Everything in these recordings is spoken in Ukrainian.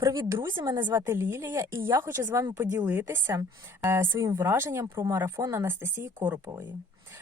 Привіт, друзі! Мене звати Лілія, і я хочу з вами поділитися е, своїм враженням про марафон Анастасії Коропової.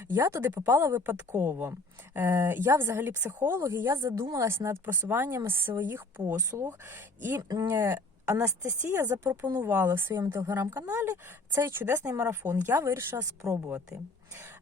Я туди попала випадково. Е, Я взагалі психолог, і я задумалась над просуванням своїх послуг. І е, Анастасія запропонувала в своєму телеграм-каналі цей чудесний марафон. Я вирішила спробувати.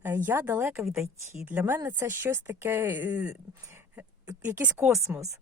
Я далека від IT. Для мене це щось таке, якийсь космос.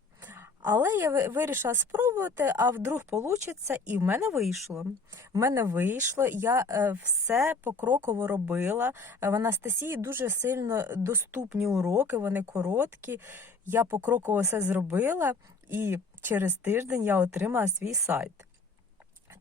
Але я вирішила спробувати, а вдруг получиться, і в мене вийшло. В мене вийшло. Я е, все покроково робила. Е, В Анастасії дуже сильно доступні уроки, вони короткі. Я покроково все зробила, і через тиждень я отримала свій сайт.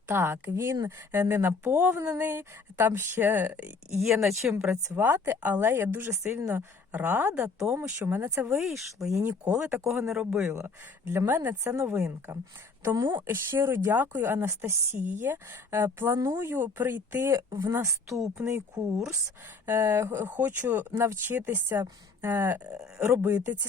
Так, він е, не наповнений, там ще є над чим працювати, але я дуже сильно рада тому, що в мене це вийшло. Я ніколи такого не робила. Для мене це новинка. Тому щиро дякую Анастасії. Е, Планую прийти в наступний курс. Е, Хочу навчитися е, робити ці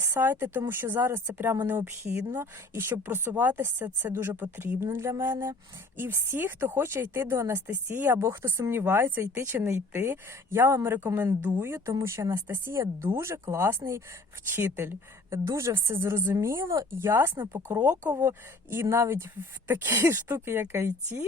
сайти, тому що зараз це прямо необхідно. І щоб просуватися, це дуже потрібно для мене. І всі, хто хоче йти до Анастасії, або хто сумнівається, йти чи не йти, я вам рекомендую, тому що Анастасія дуже класний вчитель. Дуже все зрозуміло, ясно, покроково, і навіть в такі штуки, як IT,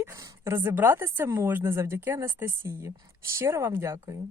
розібратися можна завдяки Анастасії. Щиро вам дякую.